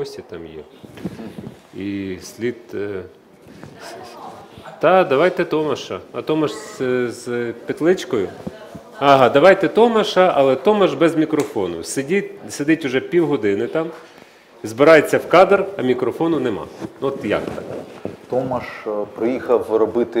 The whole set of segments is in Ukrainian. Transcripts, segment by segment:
гості там є. І слід. е, Та, давайте Томаша. А Томаш з, з петличкою. Ага, давайте Томаша, але Томаш без мікрофону. Сидить, сидить уже півгодини там, збирається в кадр, а мікрофону нема. От як так? Томаш е, приїхав робити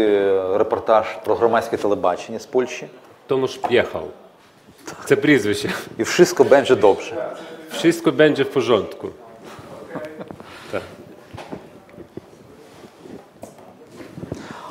репортаж про громадське телебачення з Польщі. Томаш П'єхав. Це прізвище. І wszystko będzie dobrze. Wszystko będzie w porządku.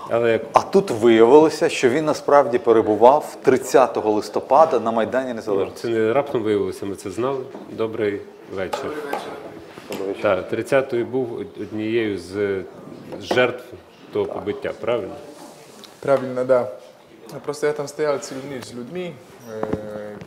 Але як А тут виявилося, що він насправді перебував 30 листопада на Майдані Незалежності. це не раптом виявилося, ми це знали. Добрий вечір. Так, 30-й був однією з жертв того побиття, правильно? Правильно, да. Просто я там стояв цілу ніч з людьми, е,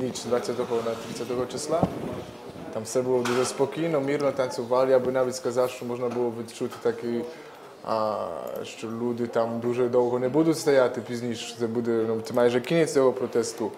ніч з 20 на 30 числа. Там все було дуже спокійно, мирно танцювали. Я би навіть сказав, що можна було відчути такий, а, що люди там дуже довго не будуть стояти пізніше, це буде ну, це майже кінець цього протесту.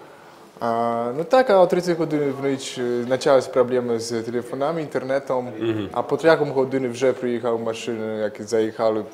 А, ну так, а о 30 годин в ніч е, почалися проблеми з телефонами, інтернетом, а по 3 години вже приїхав машина, які заїхали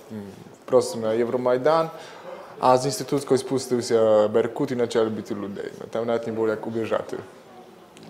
просто на Євромайдан. А з інститутської спустився Беркут і почали бити людей. Ну, там навіть не було як убіжати.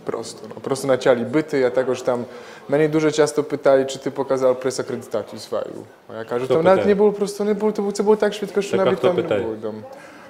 Просто. Ну, просто почали бити. Я також там. Мені дуже часто питають, чи ти показав прес-акредитацію свою. А я кажу, Хто там навіть питає? не було, просто не було, це було так швидко, що Так, а навіть хто там питає? не було. Там.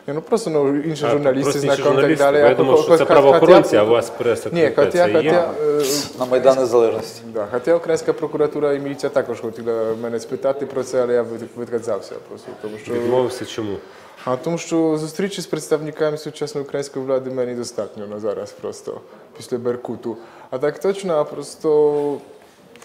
Ні, ну просто ну, інші А, журналісти, і так далі. я думав, що це правоохоронці, а у вас Ні, прес-акредитація хотя, є? хотя, е, На Майдан Незалежності. Да, хоча українська прокуратура і міліція також хотіла мене спитати про це, але я відказався просто, тому що Відмовився чому? а тому, що зустрічі з представниками сучасної української влади мені достатньо на зараз просто після Беркуту. А так точно, а просто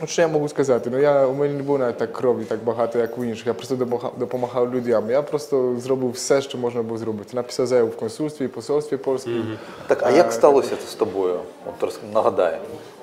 що я можу сказати? Ну я у мене не було навіть так крові так багато, як у інших. Я просто допомагав, допомагав людям. Я просто зробив все, що можна було зробити. Написав заяву в консульстві, посольстві польському. Так, а як сталося це з тобою? От нагадай,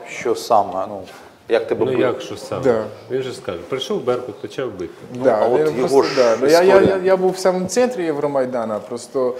що саме, ну, як тебе Ну як що саме? Да. Він же скаже, прийшов Беркут, почав бити. Да, а от я його просто, ж да. Ну, я, я, я, я був в самому центрі Євромайдана, просто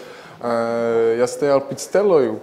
е, я стояв під стелою.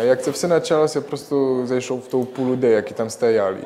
Е, як це все почалося, я просто зайшов в толпу людей, які там стояли.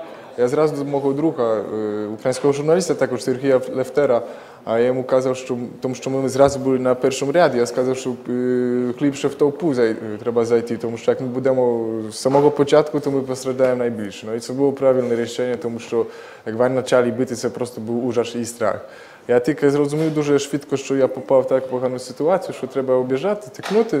Я зразу до мого друга, е, українського журналіста, також Сергія Лефтера, а я йому казав, що тому що ми зразу були на першому ряді, я сказав, що е, хлібше в толпу зай, е, треба зайти, тому що як ми будемо з самого початку, то ми пострадаємо найбільше. Ну і це було правильне рішення, тому що як вони почали бити, це просто був ужас і страх. Я тільки зрозумів дуже швидко, що я попав в так погану ситуацію, що треба обіжати, тикнути.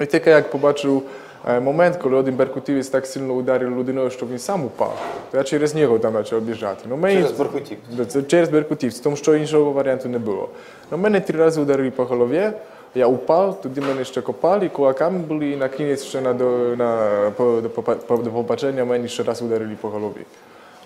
І тільки як побачив момент, коли один беркутівець так сильно ударив людиною, що він сам упав, то я через нього там почав біжати. Ну, мені, Через Беркутів. Це через беркутівців, тому що іншого варіанту не було. Ну, мене три рази ударили по голові, я упав, тоді мене ще копали, кулаками були, і на кінець ще на, до, на, по, до, по, до побачення мене ще раз ударили по голові.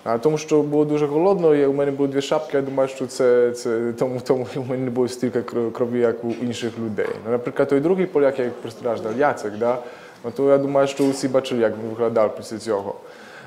А тому, що було дуже холодно, і у мене були дві шапки, я думаю, що це, це тому, тому у мене не було стільки кро- крові, як у інших людей. Наприклад, той другий поляк, як постраждав, Яцек, да? Ну, то я думаю, що усі бачили, як він виглядав після цього.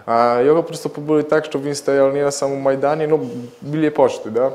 А його просто побили так, що він стояв не на самому Майдані, ну, біля пошти, да?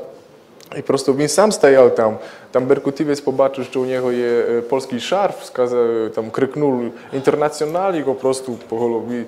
І просто він сам стояв там, там беркутівець побачив, що у нього є е, польський шарф, сказав, там крикнув інтернаціонал, його просто по голові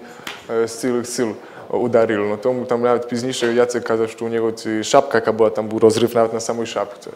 е, з цілих сил ударив. Ну, тому там навіть пізніше Яцек казав, що у нього ці шапка, яка була, там був розрив навіть на самій шапці е,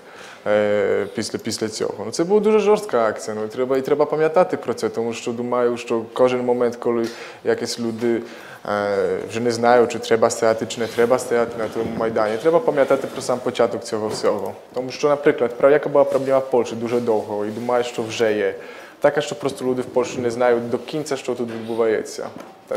після, після цього. Ну, це була дуже жорстка акція. Ну, і треба, і треба пам'ятати про це, тому що думаю, що кожен момент, коли якісь люди е, вже не знають, чи треба стояти, чи не треба стояти на тому майдані, треба пам'ятати про сам початок цього всього. Тому що, наприклад, яка була проблема в Польщі дуже довго, і думаю, що вже є. Така, що просто люди в Польщі не знають до кінця, що тут відбувається.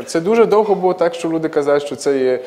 Це дуже довго було так, що люди казали, що це є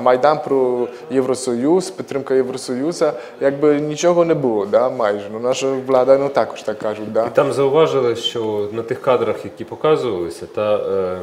майдан про Євросоюз, підтримка Євросоюзу. Якби нічого не було, да, майже. Ну, наша влада ну, також так кажуть. Да. І там зауважили, що на тих кадрах, які показувалися, та е,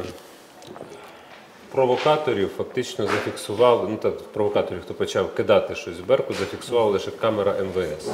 провокаторів фактично зафіксували, ну так, провокаторів, хто почав кидати щось в Беркут, зафіксувала лише камера МВС,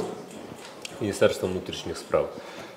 Міністерства внутрішніх справ.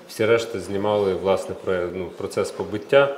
Всі решти знімали власне про, ну, процес побиття.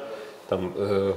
Там е,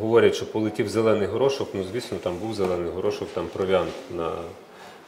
говорять, що полетів зелений горошок. Ну, звісно, там був зелений горошок, там провіант на,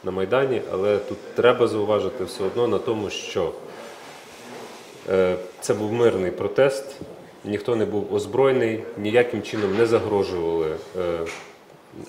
на Майдані, але тут треба зауважити все одно на тому, що Е, Це був мирний протест, ніхто не був озброєний, ніяким чином не загрожували е,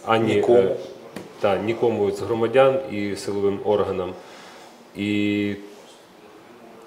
ані Нікому. е, та, нікому з громадян і силовим органам. І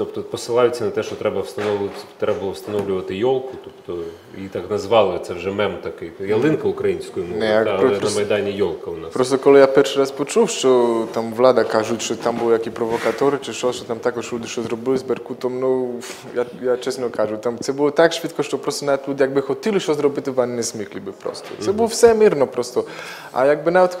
тобто посилаються на те, що треба встановлювати, треба було встановлювати йолку, тобто її так назвали, це вже мем такий. Ялинка українською мовою, та, але просто- на Майдані йолка у нас. Просто коли я перший раз почув, що там влада кажуть, що там були які провокатори, чи що, що там також люди що зробили з Беркутом, ну я, я чесно кажу, там це було так швидко, що просто навіть люди, якби хотіли що зробити, вони не змогли би просто. Це було все мирно просто. А якби навіть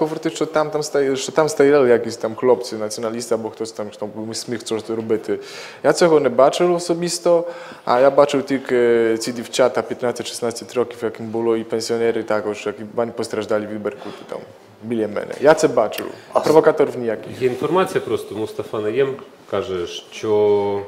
говорити, що там, там, стояли, що там стояли якісь там хлопці, націоналісти або хтось там, що міг щось робити. Я цього не бачив особисто, а я бачив тільки ці дівчата 15-16 років, яким було і пенсіонери також, які вони постраждали від Беркуту там біля мене. Я це бачив. А провокаторів ніяких. Є інформація просто, Мустафа Наєм каже, що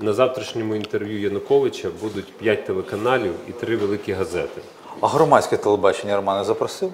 на завтрашньому інтерв'ю Януковича будуть 5 телеканалів і 3 великі газети. А громадське телебачення Романе запросив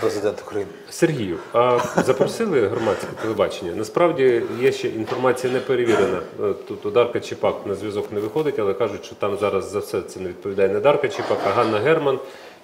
президент України? Сергію, а запросили громадське телебачення? Насправді є ще інформація не перевірена. Е, Тут Одарка Чіпак на зв'язок не виходить, але кажуть, що там зараз за все це не відповідає не Дарка Чіпак, а Ганна Герман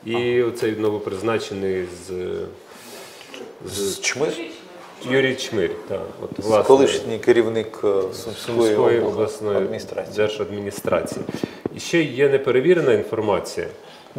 і оцей новопризначений з, З Чмир? Юрій Чмирь. Та, от, власне, Колишній керівник е, Сумської, Сумської обласної адміністрації. держадміністрації. І ще є неперевірена інформація.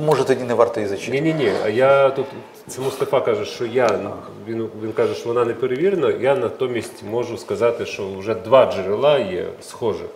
Може, тоді не варто її зачитати. Ні, ні, ні. А я тут це Мустафа каже, що я він, він каже, що вона не перевірена. Я натомість можу сказати, що вже два джерела є схожих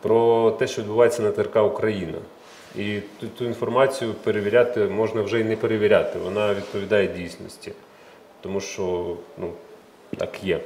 про те, що відбувається на ТРК Україна. І ту, ту інформацію перевіряти можна вже і не перевіряти. Вона відповідає дійсності. Тому що ну, так є.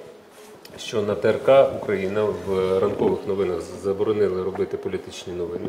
Що на ТРК Україна в ранкових новинах заборонили робити політичні новини.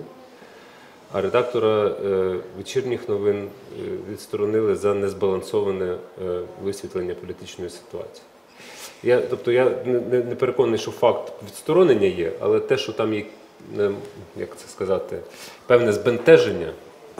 А редактора е, вечірніх новин е, відсторонили за незбалансоване е, висвітлення політичної ситуації. Я, тобто я не, не- переконаний, що факт відсторонення є, але те, що там є, як це сказати, певне збентеження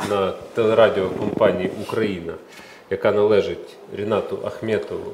на телерадіокомпанії Україна, яка належить Рінату Ахметову,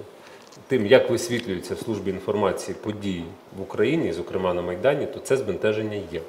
тим, як висвітлюються в службі інформації події в Україні, зокрема на Майдані, то це збентеження є.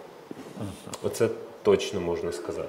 Оце точно можна сказати.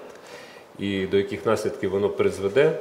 І до яких наслідків воно призведе,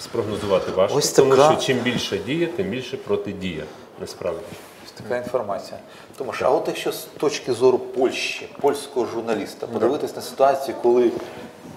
спрогнозувати важко, Ось тому така- що чим більше діє, тим більше протидія, насправді. Ось Така інформація. Тому що, а от якщо з точки зору Польщі, польського журналіста, подивитись на ситуацію, коли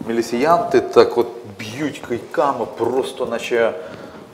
міліціянти так от б'ють кийками, просто наче,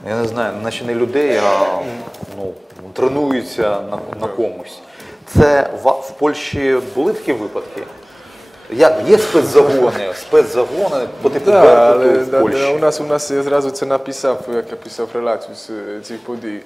я не знаю, наче не людей, а ну, тренуються на, на комусь. Це в Польщі були такі випадки? Як є спецзагони, спецзагони по типу Да, Беркуту але в да, Польщі? да, у нас у нас я зразу це написав, як я писав релацію з е, цих подій. Е,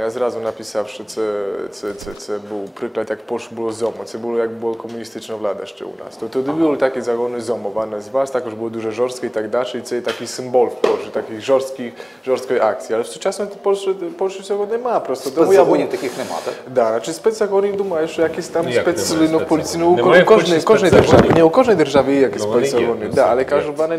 Я зразу написав, що це, це, це, це був приклад, як Польща було ЗОМО. Це було як була комуністична влада ще у нас. То тоді були такі загони ЗОМО. Вона з вас також було дуже жорстке і так далі. І це такий символ в Польщі, таких жорстких, жорсткої акції. Але в сучасній Польщі, Польщі цього немає. Просто тому я був- Спецзагонів таких нема, так? Да, значить спецзагонів думаю, що якісь там Ну, як немає спецсили ну, поліції, ну, у Немає ко- кожній, хоч і кожній спецзагонів. державі. Не, у кожній державі є якісь Ну, вони є, спецзагони. ну, Да, це але є. кажу, вони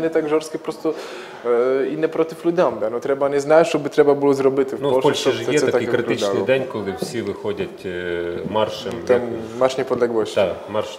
не так жорсткі просто е, і не проти людей. Да. Ну, треба не знаю, що би треба було зробити в Ну, в Польщі, Польщі щоб ж це- є це такий критичний день, коли всі виходять е, маршем. Там як- марш неподлеглості. Так, марш,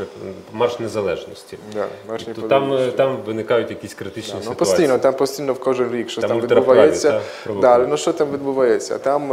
марш незалежності. Да, марш То там, е, там виникають якісь критичні да, ситуації. постійно, там постійно в кожен рік щось Там там, відбувається. та, Да, ну що там відбувається? Там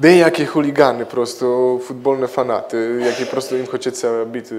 е, деякі хулігани, просто футбольні фанати, які просто їм хочеться бити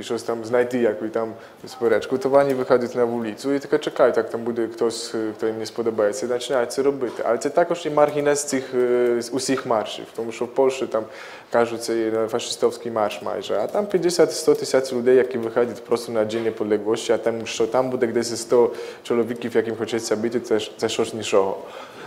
і щось там знайти, як і там суперечку, то вони виходять на вулицю і таке чекають, як там буде хтось, е, хто їм не сподобається, і починають це робити. Але це також і маргінез цих е, з усіх маршів, тому що в Польщі там кажуть, це є фашистовський марш майже, а там 50-100 тисяч людей, які виходять просто на День Niepodległości, а там, що там буде десь 100 чоловіків, яким хочеться бити, це, ж- це щось нічого.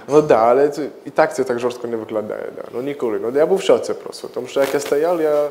Ну да, але це, і так це так жорстко не виглядає. Да. Ну ніколи. Ну, я був в шоці просто, тому що як я стояв, я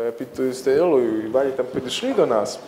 е, під стоялою, і вони там підійшли до нас.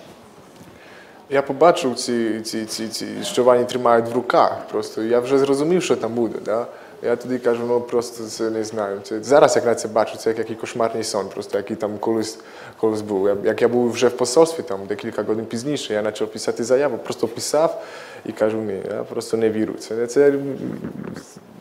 Я побачив ці, ці, ці, ці, що вони тримають в руках. Просто я вже зрозумів, що там буде. Да? Я тоді кажу, ну просто це не знаю. Це, зараз як на це бачу, це як який кошмарний сон, просто який там колись, колись був. Я, як я був вже в посольстві, там декілька годин пізніше, я почав писати заяву, просто писав і кажу, ні, я просто не вірю. Це, це,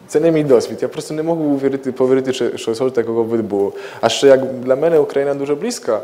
це не мій досвід. Я просто не можу увірити, повірити, що, що щось такого було. А ще як для мене Україна дуже близька,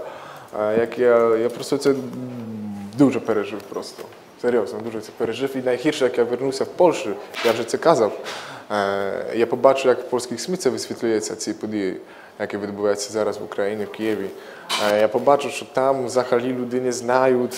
як я, я просто це дуже пережив просто. Серйозно, дуже це пережив. І найгірше, як я вернувся в Польщу, я вже це казав. е, Я побачив, як в польських СМІ це висвітлюється ці події, які відбуваються зараз в Україні, в Києві. Е, Я побачив, що там взагалі люди не знають,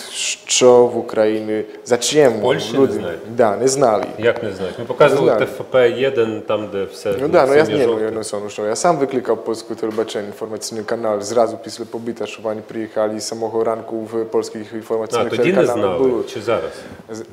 що в Україні, зачем В Польщі не люди. знають? Да, не знали. Як не знають? Ми показували ТФП-1, там, де все. Ну да, ну я nie, no, жовте. що я сам викликав польську телебачення, інформаційний канал, зразу після побиття, що вони приїхали з самого ранку в польських А, інформаційних тоді не знали, було. чи зараз?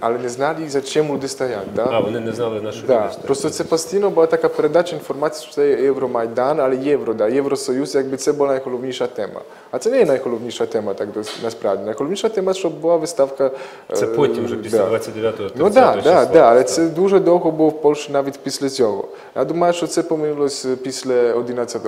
Але не знали, зачем люди стоять. Да? А, вони не знали нашу Да. користь. Просто це постійно була така передача інформації, що це Євромайдан, але Євро, да, Євросоюз, якби це була найголовніша тема. А це не є найголовніша тема, так насправді. Найголовніша тема, щоб була виставка. Це е, потім, вже після да. 29-го Ну так, да, да, да, але це дуже довго було в Польщі навіть після цього. Я думаю, що це помилилось після 11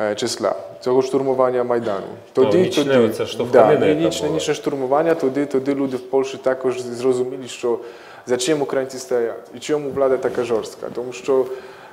е, числа, цього штурмування Майдану. нічне оце штовханина, да, нічне, нічне штурмування, тоді, тоді люди в Польщі також зрозуміли, що за чим українці стоять і чому влада така жорстка. Тому що,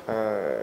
е,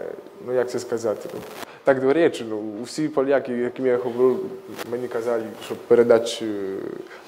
ну як це сказати, ну, так до речі, ну, всі поляки, яким я говорив, мені казали, щоб передати е,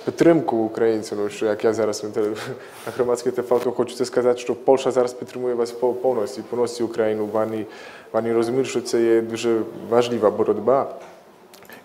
підтримку українцям, ну, що як я зараз на, громадській ТВ, хочу це сказати, що Польща зараз підтримує вас по- повністю, повністю Україну. Вони, вони розуміють, що це є дуже важлива боротьба.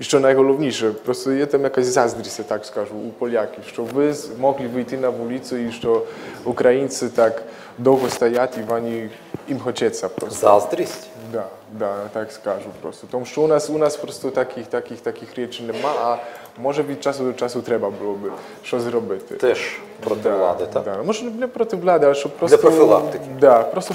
І що найголовніше, просто є там якась заздрість, я так скажу, у поляків, що ви з- могли вийти на вулицю і що українці так довго стоять і вони їм хочеться просто. Заздрість. Да, да, я так скажу просто. Тому що у нас, у нас просто таких, таких, таких речей нема, а може від часу до часу треба було би щось зробити. Теж проти Да, влади, так? Да. Може не проти влади, а щоб просто профілактики. Да, просто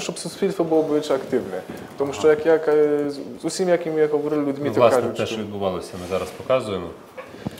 щоб суспільство було більш активне. Тому що як, як е, з усім, яким я говорив людьми, то Власне, кажуть, те, що відбувалося, ми зараз показуємо.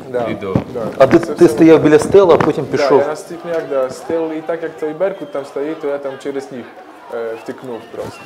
да, відео. Да. А ти, ти стояв біля стела, а потім Да, пішов. я на стіпняк, да, стел, і так як той Беркут там стоїть, то я там через них е, втикнув просто.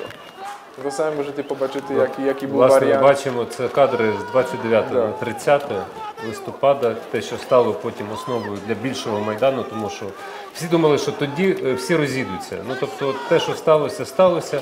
Ви самі можете побачити, який, який був Власне, ми бачимо це кадри з 29 Да. на 30 листопада, те, що стало потім основою для більшого майдану, тому що всі думали, що тоді е, всі розійдуться. Ну тобто, те, що сталося, сталося.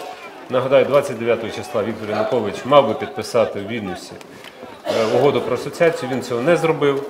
Нагадаю, 29 числа Віктор Янукович мав би підписати в Вільнюсі е, угоду про асоціацію. Він цього не зробив.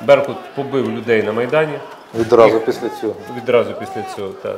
Беркут побив людей на майдані Відразу після цього. відразу після цього. Так.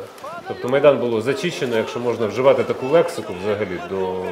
Тобто Майдан було зачищено, якщо можна вживати таку лексику взагалі до,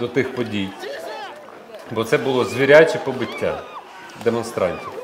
до тих подій. Бо це було звіряче побиття демонстрантів.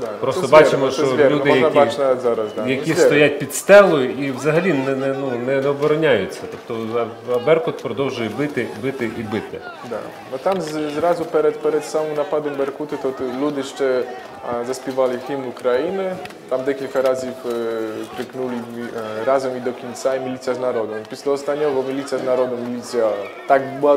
Да, Просто це бачимо, це що звірно, люди, які- бачити зараз, да. Ну, Які звірно. стоять під стелою і взагалі не, не, ну, не обороняються. Тобто Беркут продовжує бити, бити і бити. Да. Там зразу перед, перед самим нападом Беркути то люди ще а, заспівали гімн України. Там декілька разів е, крикнули е, разом і до кінця і міліція з народом. Після останнього міліція з народом, міліція так була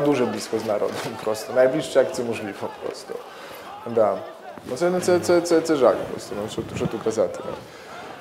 дуже близько з народом просто. Найближче як це можливо просто. Да. Ну, це, ну, це, це, це, це жаль просто, ну, що, що тут казати. Ну.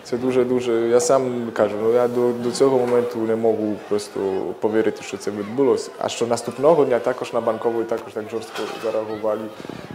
Це дуже дуже. Я сам кажу, ну я до, до цього моменту не можу просто повірити, що це відбулося. А що наступного дня також на банковій також так жорстко зареагували.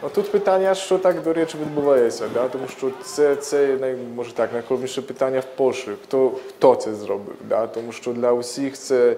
Ну тут питання, що так до речі відбувається, да? тому що це, це може так, найголовніше питання в Польщі. Хто, хто це зробив? Да? Тому що для усіх це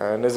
е,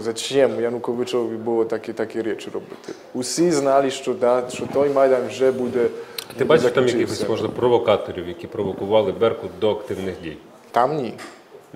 за чим Януковичові було такі, такі речі робити. Усі знали, що, да, що той майдан вже буде. Ти бачиш там якихось може провокаторів, які провокували Беркут до активних дій? Там ні.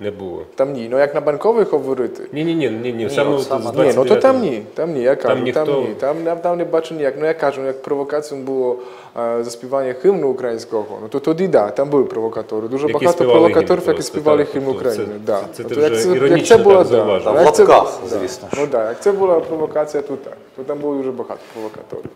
Не було. Там ні. Ну як на банковій говорити. Ні, ні, ні, ні, ні. Саме от от саме- з Ні, Ні, ну то там ні, там ні, я кажу, там, ніхто- ні. Там, там, там не бачу ніяк. Ну я кажу, ну, як провокацією було е, заспівання гімну українського, ну то тоді да, там були провокатори. Дуже Які багато провокаторів, які співали гімн тобто України. це- да. це- це ти як вже як це була, так да. В як це- лапках, да. звісно. Ну так, як це була провокація, то так. То там було дуже багато провокаторів.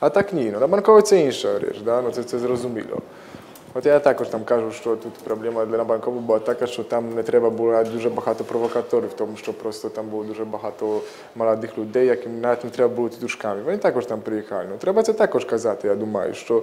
А так ні, ну на банковій це інша річ, да? ну, це, це зрозуміло. От я також там кажу, що тут проблема для банкову була така, що там не треба було дуже багато провокаторів, тому що просто там було дуже багато молодих людей, яким навіть не треба було тітушками. Вони також там приїхали. Ну, треба це також казати, я думаю, що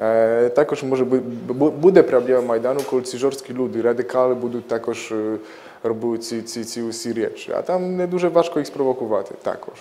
е, також може бу- бу- буде проблема Майдану, коли ці жорсткі люди, радикали будуть також е, робити ці, ці, ці усі речі. А там не дуже важко їх спровокувати також.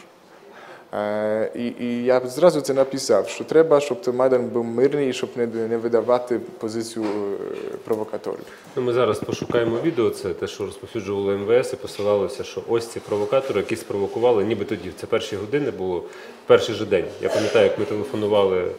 Е, І, і я зразу це написав, що треба, щоб той Майдан був мирний, і щоб не, не видавати позицію е, провокаторів. Ну, ми зараз пошукаємо відео, це те, що розповсюджувало МВС, і посилалося, що ось ці провокатори, які спровокували, ніби тоді. Це перші години було, перший же день. Я пам'ятаю, як ми телефонували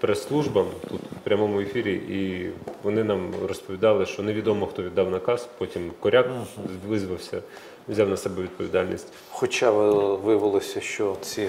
прес-службам тут в прямому ефірі, і вони нам розповідали, що невідомо, хто віддав наказ. Потім коряк визвався, взяв на себе відповідальність. Хоча виявилося, що ці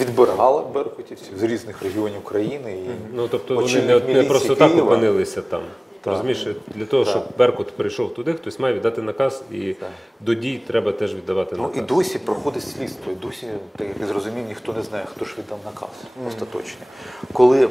відбирали беркутівців з різних регіонів країни. І... Ну тобто вони не, не просто просто так опинилися там. Розумієш, для того, щоб Беркут прийшов туди, хтось має віддати наказ, і до дій треба теж віддавати Ну наказ. і досі проходить слідство, і досі, так як я зрозумів, ніхто не знає, хто ж віддав наказ остаточний. Коли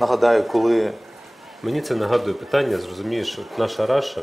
нагадаю, коли Мені це нагадує питання, зрозумієш, от наша Раша,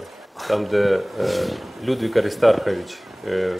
там, де е, Людвік Аристархович, е,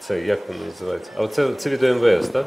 це як воно називається? А оце це від МВС, так?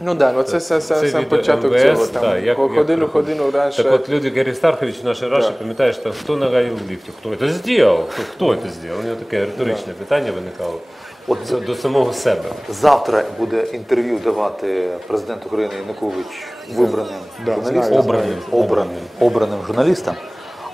Ну да, ну це, це, це, Це сам від початок МВС, цього. Там так, як- ходили, як- ходили раніше. Так от Людвиг Аристархович, наша Раша, Так. пам'ятаєш, що хто нагаїв ліфті? Хто це зробив? Хто, хто це зробив? У нього таке риторичне питання виникало От- Це до самого себе. завтра буде інтерв'ю давати президент України Янукович вибраним Да, журналістам, знаю, Обраним. обраним, обраним журналістам.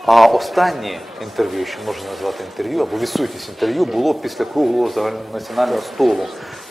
А останнє інтерв'ю, що можна назвати інтерв'ю, або відсутність інтерв'ю, було після круглого загальнонаціонального столу,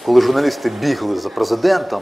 коли журналісти бігли за президентом,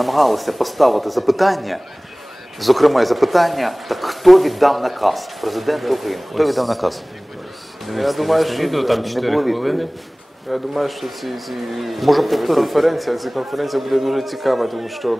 намагалися поставити запитання, зокрема і запитання, так хто віддав наказ президенту України? Хто віддав наказ? Я думаю, що відео там не 4 було хвилини. Я думаю, що ці, ці Може, конференція, ця конференція буде дуже цікава, тому що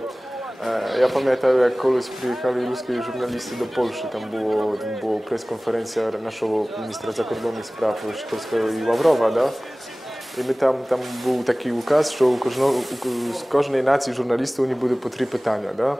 е, я пам'ятаю, як колись приїхали русські журналісти до Польщі, там було, там була прес-конференція нашого міністра закордонних справ Шторського і Лаврова, да? І ми там, там був такий указ, що у кожного, у, з кожної нації журналістів вони буде по три питання. Да?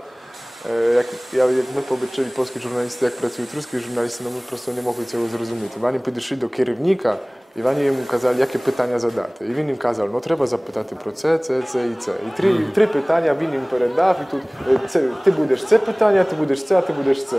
Е, Як, я, як ми побачили польські журналісти, як працюють русські журналісти, ну ми просто не могли цього зрозуміти. Вони підійшли до керівника, і вони йому казали, яке питання задати. І він їм казав, ну треба запитати про це, це, це і це. І три, три питання він їм передав, і тут е, це, ти будеш це питання, ти будеш це, а ти будеш це.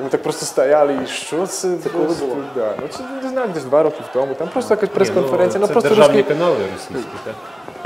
І ми так просто стояли, і що це, це коли просто, було? да. Ну, це не знаю, десь два роки тому. Там просто якась прес-конференція, ну, це просто державні русські, канали російські, так?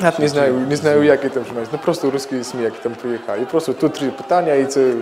я не знаю, не знаю, які там журналісти, ну просто русські СМІ, які там приїхали. І просто тут три питання, і це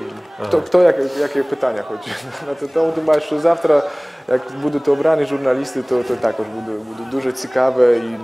хто, хто як, яке питання хоче. Ну, то Тому думаю, що завтра, як будуть обрані журналісти, то, то також буде, буде дуже цікаве і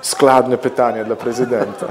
складне питання для президента.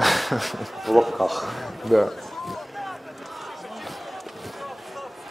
В лапках. Да.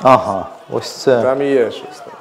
Ага, ось це. Там і є щось. Там.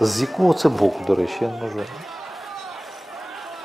З якого це боку, до речі, я не можу.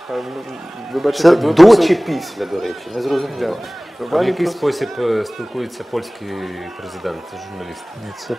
Ну, Вибачте, Це до чи після, до речі, не зрозуміло. зрозуміло. А в який спосіб е, спілкується польський президент, журналіст? Ні, Це.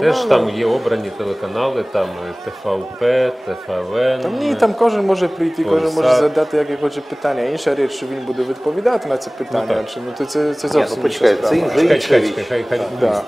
Теж там є обрані телеканали, там е, ТВП, ТФВН. Там ні, там кожен може прийти, кожен може задати яке хоче питання. Інша річ, що він буде відповідати на це питання, Ну, так. чи ну то це, це Ні, зовсім ну почекай, інша це справа. Чекай, інша чекай, річ. чекай, хай, хай Да.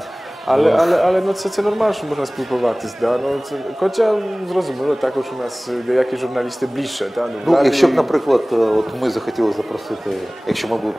Але, Ну. але, але ну, це, це нормально, що можна спілкуватись. Да? Ну, це, хоча зрозуміло, також у нас деякі журналісти більше. Да? Ну, владі- якщо б, наприклад, е, от ми захотіли запросити, якщо ми були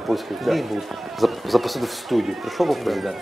були зап- запросити в студію, прийшов би президент?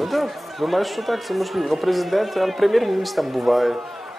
Ну так, думаю, що так, це можливо. Ну, президент, але прем'єр-міністр там буває.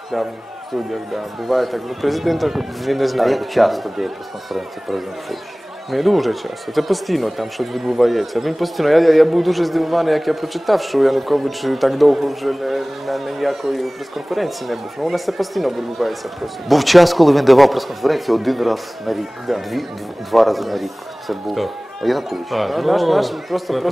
Там, в студіях, да. буває так. Ну, президента не, не А знаю. як часто дає прес-конференції президент Шевч? Не дуже часто. Це постійно там щось відбувається. Він постійно. Я, я, я був дуже здивований, як я прочитав, що Янукович так довго вже не, на ніякої прес-конференції не був. Ну у нас це постійно відбувається просто. Був час, коли він давав прес-конференції один раз на рік, Да. дві, дв- два рази на рік. Це був Хто? Янукович. А, ну, наш, наш просто, ми про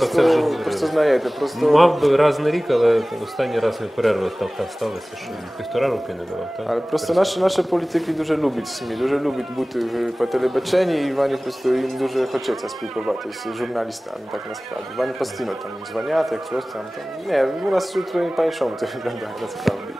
це вже просто, знаєте, просто. Мав би раз на рік, але останній раз ми перерва там так сталося, що півтора роки не давав. Так? Але просто наші, наші політики дуже люблять СМІ, дуже люблять бути в- по телебаченні, і вони просто їм дуже хочеться спілкуватися з журналістами, так насправді. Вони постійно там дзвонять, як щось там. там. Ні, у нас тут по-іншому це виглядає насправді.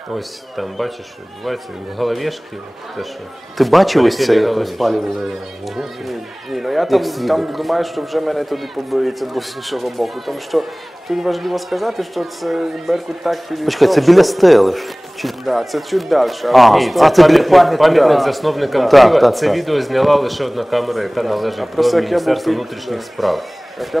Ось там бачиш, що відбувається головешки, те, що Ти бачив ось це, як голові. розпалювали вогонь? Ні, ні, ну я там, свідок. там думаю, що вже мене туди побили, це з іншого боку. Тому що тут важливо сказати, що це Беркут так підійшов. Почекай, це що- біля стели ж. Чи... Да, це чуть далі. А, Ні, а це біля пам'ятник, пам'ятник Да. засновникам Так, Києва. так, це так. відео зняла лише одна камера, яка належить просто до як я був Міністерства під- внутрішніх да. справ. Як я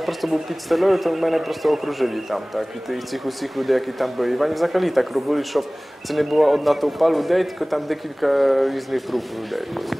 просто був під стелею, то мене просто окружили там, так. І ти- і цих усіх людей, які там були. І вони взагалі так робили, щоб це не була одна толпа людей, тільки там декілька різних груп людей. Просто.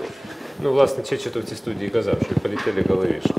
Ну, власне, Чечетов в цій студії казав, що полетіли головішки.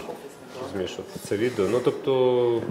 Розумієш, це відео. Ну, тобто,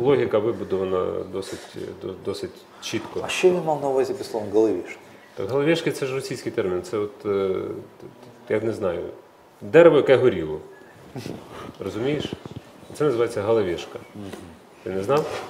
логіка вибудована досить, досить чітко. А що він мав на увазі під словом Головіш? Так, головешки це ж російський термін. Це от е, я не знаю, дерево, яке горіло. Розумієш? Це називається галавішка. Ти не знав?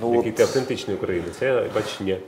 Ну, Який от- ти автентичний українець? Я бачиш, ні.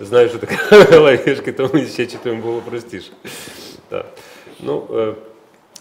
Знаю, що таке галавішки, тому ще читаємо було простіше. Так. Ну, е,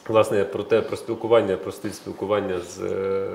власне, про те, про спілкування, про стиль спілкування з, е,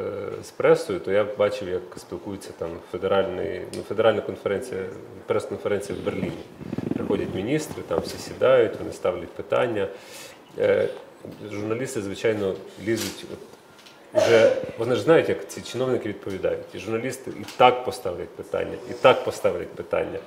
з пресою, то я бачив, як спілкуються там федеральний, ну, федеральна конференція, прес-конференція в Берліні. Приходять міністри, там всі сідають, вони ставлять питання. Е, журналісти, звичайно, лізуть. Вже вони ж знають, як ці чиновники відповідають. І журналісти і так поставлять питання, і так поставлять питання.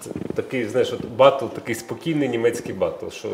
Це такий, знаєш, от батл, такий спокійний німецький батл, що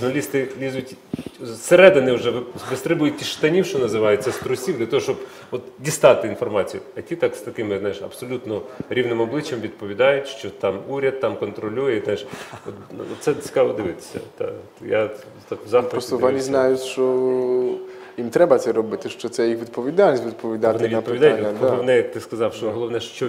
журналісти лізуть зсередини вже вистрибують ті штанів, що називається, з трусів, для того, щоб от дістати інформацію. А ті так з такими, знаєш, абсолютно рівним обличчям відповідають, що там уряд там контролює. Знаєш, от, ну, це цікаво дивитися. Та, я так захваті Просто вони знають, що їм треба це робити, що це їх відповідальність відповідати на питання. головне, як ти сказав, що головне, що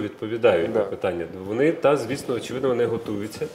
відповідають Да. на питання. Вони та, звісно, очевидно, вони готуються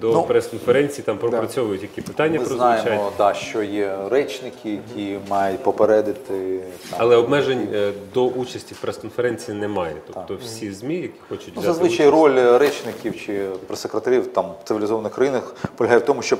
до Ну, прес-конференції, там пропрацьовують, які питання Ми прозвучать. знаємо, да, що є речники, які мають попередити. Там, Але обмежень е, до участі в прес-конференції немає. Тобто всі ЗМІ, які хочуть Ну, взяти зазвичай участь, роль речників чи прес-секретарів там в цивілізованих країнах полягає в тому, щоб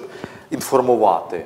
інформувати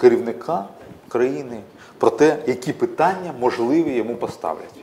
керівника країни про те, які питання можливі йому поставлять.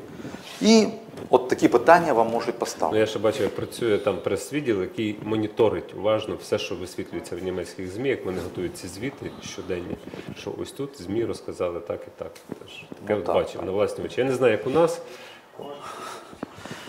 І от такі питання вам можуть Ну, поставити. я ще бачив, як працює там прес-відділ, який моніторить уважно все, що висвітлюється в німецьких ЗМІ, як вони готують ці звіти щоденні, що ось тут ЗМІ розказали так і так. Теж таке Ну, так, бачив так. на власні очі. Я не знаю, як у нас.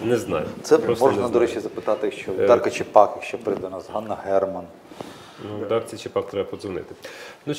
Не знаю. Це Просто можна, не до речі, запитати, якщо Е, Дарка Чепак, якщо прийде до нас, Ганна Герман. Ну, Дарці Чепак треба подзвонити. Ну,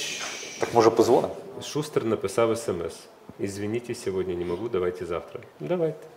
Так може позвонимо? Шустер написав смс. Извините, сьогодні не можу, давайте завтра. Давайте.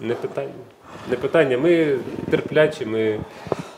Не питання. Не питання. Ми терплячі, ми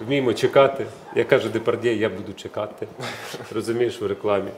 вміємо чекати. Як каже Депардє, я буду чекати. Розумієш в рекламі.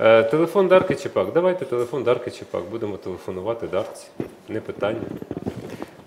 Е, телефон Дарки Чепак. Давайте телефон Дарки Чепак. Будемо телефонувати Дарці. Не питання.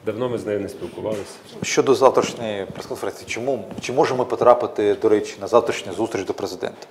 Давно ми з нею не спілкувалися. Щодо завтрашньої прес-конференції, чому чи можемо ми потрапити, до речі, на завтрашню зустріч до президента?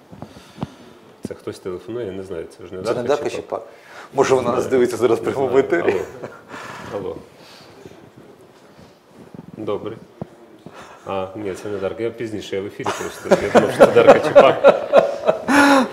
Це хтось телефонує, я не знаю. Це ж не Це не Дарка Чепак. Чепак. Може вона нас дивиться зараз в Не етері? Алло. Алло. Добре. А, ні, це не Дарка. Я пізніше, я в ефірі просто. Я думав, що це Дарка Чепак.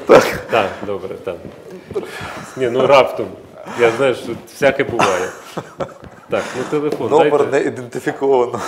Так. Так, добре, так. Ні, ну раптом. Я знаю, що всяке буває. Так, ну телефон. Номер дайте. не ідентифіковано.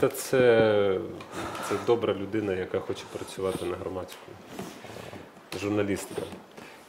Та це, це добра людина, яка хоче працювати на громадському. Журналістка.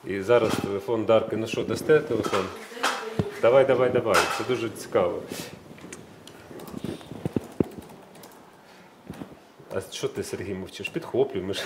І зараз телефон Дарки. Ну що, дасте телефон? Давай, давай, давай. Це дуже цікаво. А що ти, Сергій, мовчиш? Підхоплюй. Ми ж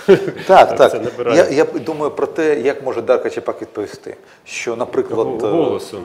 Так, так. Це. Я, я думаю про те, як може Дарка Чепак відповісти. Що, наприклад, е, голосом.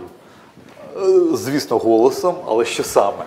Е, Звісно, голосом, але що саме?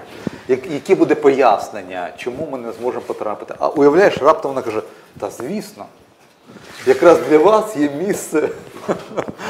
Яке буде пояснення, чому ми не зможемо потрапити? А уявляєш, раптом вона каже: та звісно, якраз для вас є місце,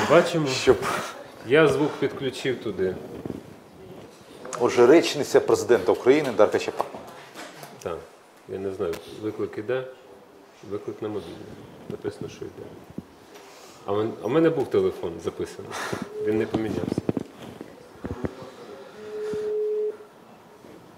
Бачимо, щоб. я звук підключив туди. Отже, речниця президента України Дарка Чепак. Так, я не знаю, виклик іде, виклик на мобільний. Написано, що йде. А в а мене був телефон записаний. Він не помінявся.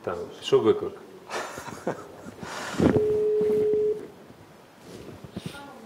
Так, пішов виклик.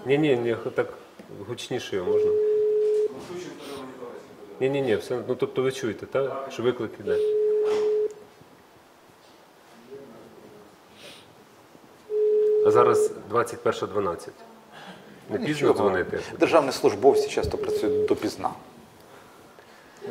Ні, ні, ні, так гучніше його можна. Ні, ні, ні, все, ну тобто ви чуєте, так? Що виклик іде. А зараз 21.12. Не пізно дзвонити. Державні службовці часто працюють допізна.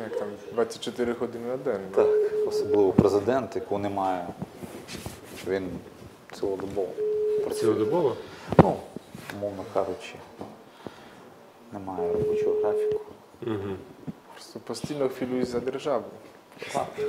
Як там 24 години на день. Так, особливо президент, якого немає. Він цілодобово працює. Цілодобово? Ну, умовно кажучи, немає робочого графіку. Просто постійно хвилююсь за державу.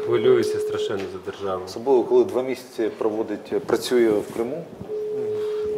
Хвилююся страшенно за державу. Особливо, коли два місяці проводить, працює в Криму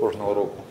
кожного року.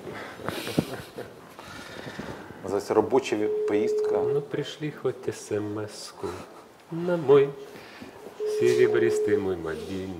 Називається робоча поїздка. Ну, пришли хоть смс-ку на мой серебристий мой мобільний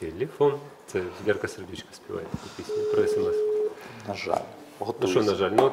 телефон. Це Ярка Сердючка співає таку пісню про смс. На жаль. Ну що, на жаль, ну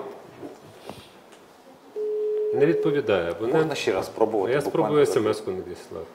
Не відповідає. Бо. Можна ще раз спробувати. Я спробую смс-ку не діслати.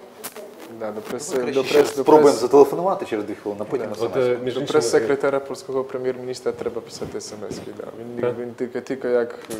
Да, до прес, до прес, до Спробуємо прес, зателефонувати через дві хвилини, а потім От, смс. е, між до іншим, прес-секретаря польського прем'єр-міністра треба писати смс. Да. Він, Так. він тільки, тільки як е,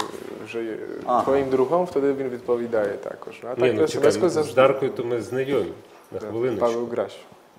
вже є Ага. твоїм другом, тоді він відповідає також. А Ні, так ну чекай, смс-ку з завжди. Даркою то ми знайомі. На Да, хвилиночку. Павел Граш.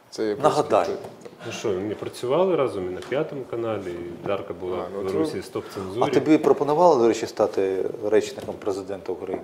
Це є Нагадай. просто- Ну що, ми працювали разом і на п'ятому каналі, і Дарка була А, ну, в то- Білорусі А стоп-цензурі. тобі пропонували, до речі, стати речником президента України?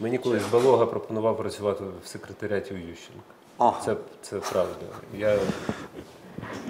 Мені колись Балога пропонував працювати в секретаріаті у Ющенка. Ага. Це, це правда. Я,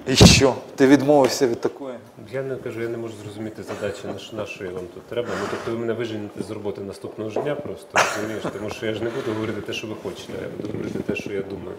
І що? Ти відмовився від такої? я не кажу, я не можу зрозуміти задачі, на що, на що я вам тут треба. Ну, тобто ви мене виженете з роботи наступного ж дня просто, розумієш? Тому що я ж не буду говорити те, що ви хочете, а я буду говорити те, що я думаю.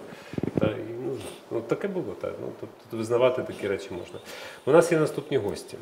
Та, і, ну, ну, таке було, так. Ну, тобто визнавати такі речі можна. У нас є наступні гості.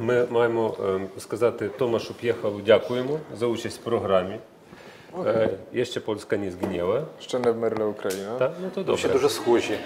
Ми маємо ем, сказати Томашу П'єхалу дякуємо за участь в програмі. Е, є ще польська ніс гнєва. Ще не вмерла Україна. Так, ну то Ще добре. дуже схожі.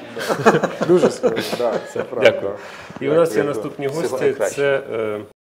Дуже схоже, да, це правда. Дякую. І у нас є Дякую. наступні Всього гості. найкращого. Це е,